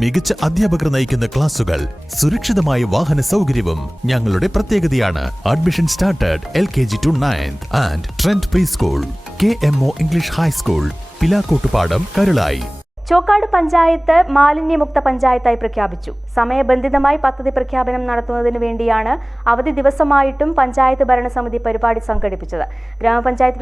മികച്ച അധ്യാപകർ നയിക്കുന്ന ക്ലാസുകൾ സുരക്ഷിതമായ വാഹന സൗകര്യവും ഞങ്ങളുടെ പ്രത്യേകതയാണ്. Admission started L K G to ninth and trend preschool K M O English high school Pilakkottupadam Karulai Chokkad panchayat മാലിന്യമുക്ത പഞ്ചായത്തായി പ്രഖ്യാപിച്ചു. സമയബന്ധിതമായി പദ്ധതി പ്രഖ്യാപനം നടത്തുന്നതിന് വേണ്ടിയാണ് അവധി ദിവസമായിട്ടും പഞ്ചായത്ത് ഭരണസമിതി പരിപാടി സംഘടിപ്പിച്ചത്. ഗ്രാമപഞ്ചായത്ത്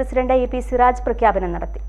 പ്രസിഡന്റ് ഇ പി സിറാജ് പ്രഖ്യാപനം നടത്തി.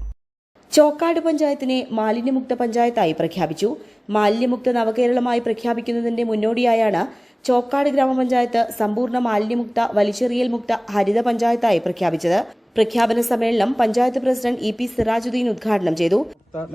ചോക്കാട് പഞ്ചായത്തിനെ മാലിന്യമുക്ത പഞ്ചായത്തായി പ്രഖ്യാപിച്ചു. മാലിന്യമുക്ത നവകേരളമായി പ്രഖ്യാപിക്കുന്നതിന്റെ മുന്നോടിയായാണ് ചോക്കാട് ഗ്രാമപഞ്ചായത്ത് സമ്പൂർണ മാലിന്യമുക്ത വലിച്ചെറിയൽ മുക്ത ഹരിത പഞ്ചായത്തായി പ്രഖ്യാപിച്ചത്. പ്രഖ്യാപന സമ്മേളനം panchayat president E P Sirajuddin ഉദ്ഘാടനം ചെയ്തു.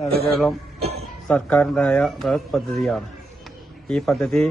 നവകേരളം സർക്കാരിന്റെതായ പദ്ധതിയാണ്. ഈ പദ്ധതി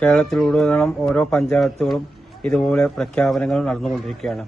കേരളത്തിലുടനീളം ഓരോ പഞ്ചായത്തുകളും ഇതുപോലെ പ്രഖ്യാപനങ്ങൾ നടന്നുകൊണ്ടിരിക്കുകയാണ്.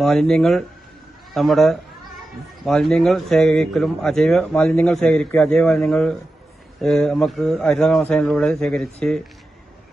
മാലിന്യങ്ങൾ നമ്മുടെ മാലിന്യങ്ങൾ ശേഖരിക്കലും അജൈവ മാലിന്യങ്ങൾ ശേഖരിക്കുക അജൈവ മാലിന്യങ്ങൾ നമുക്ക് ഹരിതകർമ്മസേനയിലൂടെ ശേഖരിച്ച്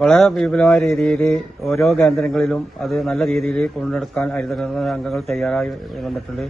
വളരെ വിപുലമായ രീതിയിൽ ഓരോ കേന്ദ്രങ്ങളിലും അത് നല്ല രീതിയിൽ കൊണ്ടുനടക്കാൻ ഹരിതകർമ്മ അംഗങ്ങൾ തയ്യാറായി വന്നിട്ടുണ്ട്.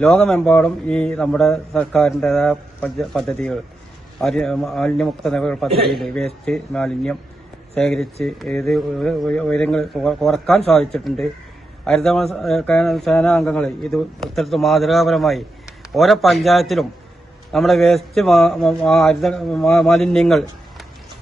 ലോകമെമ്പാടും ഈ നമ്മുടെ സർക്കാരിന്റെതായ പദ്ധ- പദ്ധതികൾ മാലിന്യമുക്ത നഗര പദ്ധതിയിൽ വേസ്റ്റ് മാലിന്യം ശേഖരിച്ച് ഉയ- ഉയരങ്ങൾ കുറയ്ക്കാൻ സാധിച്ചിട്ടുണ്ട്. ഹരിത സേന അംഗങ്ങൾ ഇത് ഇത്തരത്തിൽ മാതൃകാപരമായി ഓരോ പഞ്ചായത്തിലും നമ്മുടെ വേസ്റ്റ് ഹരിത മാലിന്യങ്ങൾ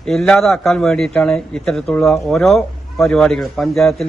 ഇല്ലാതാക്കാൻ വേണ്ടിയിട്ടാണ് ഇത്തരത്തിലുള്ള ഓരോ പരിപാടികൾ. പഞ്ചായത്തിൽ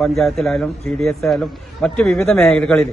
പഞ്ചായത്തിലായാലും സി ഡി എസ് ആയാലും മറ്റ് വിവിധ മേഖലകളിൽ.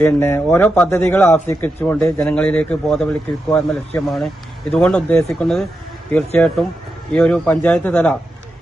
പിന്നെ ഓരോ പദ്ധതികൾ ആവിഷ്കരിച്ചുകൊണ്ട് ജനങ്ങളിലേക്ക് ബോധവൽക്കരിക്കുക എന്ന ലക്ഷ്യമാണ് ഇതുകൊണ്ട് ഉദ്ദേശിക്കുന്നത്. തീർച്ചയായിട്ടും ഈ ഒരു പഞ്ചായത്ത് തല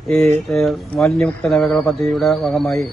ഈ മാലിന്യമുക്ത നവകരണ പദ്ധതിയുടെ ഭാഗമായി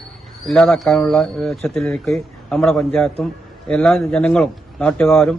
ഇല്ലാതാക്കാനുള്ള ലക്ഷ്യത്തിലേക്ക് നമ്മുടെ പഞ്ചായത്തും എല്ലാ ജനങ്ങളും നാട്ടുകാരും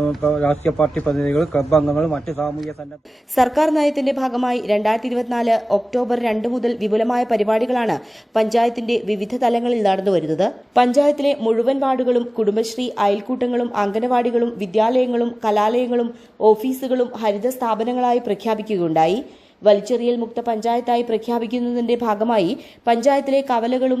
രാഷ്ട്രീയ പാർട്ടി പ്രതിനിധികൾ ക്ലബ് അംഗങ്ങളും മറ്റ് സാമൂഹ്യ സന്നദ്ധ സർക്കാർ നയത്തിന്റെ ഭാഗമായി രണ്ടായിരത്തി ഇരുപത്തിനാല് ഒക്ടോബർ രണ്ട് മുതൽ വിപുലമായ പരിപാടികളാണ് പഞ്ചായത്തിന്റെ വിവിധ തലങ്ങളിൽ നടന്നുവരുന്നത് പഞ്ചായത്തിലെ മുഴുവൻ വാർഡുകളും കുടുംബശ്രീ അയൽക്കൂട്ടങ്ങളും അംഗനവാടികളും വിദ്യാലയങ്ങളും കലാലയങ്ങളും ഓഫീസുകളും ഹരിത സ്ഥാപനങ്ങളായി പ്രഖ്യാപിക്കുകയുണ്ടായി. വലിച്ചെറിയൽ മുക്ത പഞ്ചായത്തായി പ്രഖ്യാപിക്കുന്നതിന്റെ ഭാഗമായി പഞ്ചായത്തിലെ കവലകളും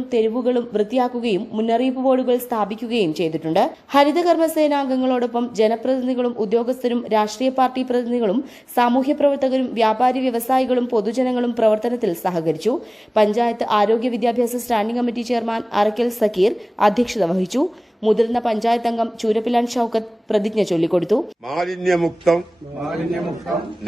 തെരുവുകളും വൃത്തിയാക്കുകയും മുന്നറിയിപ്പ് ബോർഡുകൾ സ്ഥാപിക്കുകയും ചെയ്തിട്ടുണ്ട്. ഹരിതകർമ്മസേനാംഗങ്ങളോടൊപ്പം ജനപ്രതിനിധികളും ഉദ്യോഗസ്ഥരും രാഷ്ട്രീയ പാർട്ടി പ്രതിനിധികളും സാമൂഹ്യ പ്രവർത്തകരും വ്യാപാരി വ്യവസായികളും പൊതുജനങ്ങളും പ്രവർത്തനത്തിൽ സഹകരിച്ചു. പഞ്ചായത്ത് ആരോഗ്യ വിദ്യാഭ്യാസ standing committee chairman Arakkal Sakkeer അധ്യക്ഷത വഹിച്ചു. മുതിർന്ന പഞ്ചായത്ത് അംഗം ചൂരപ്പിലാൻ ഷൌക്കത്ത് പ്രതിജ്ഞ ചൊല്ലിക്കൊടുത്തു. മാലിന്യമുക്തം.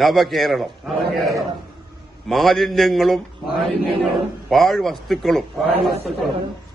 നവകേരളം. മാലിന്യങ്ങളും പാഴ്വസ്തുക്കളും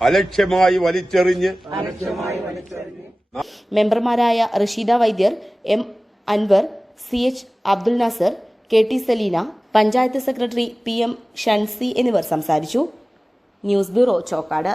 അലക്ഷ്യമായി വലിച്ചെറിഞ്ഞ് മെമ്പർമാരായ Rasheeda Vaidyar M Anwar C H Abdul Nasar K T Saleena panchayat secretary P M Shancy എന്നിവർ സംസാരിച്ചു. News bureau Chokkad.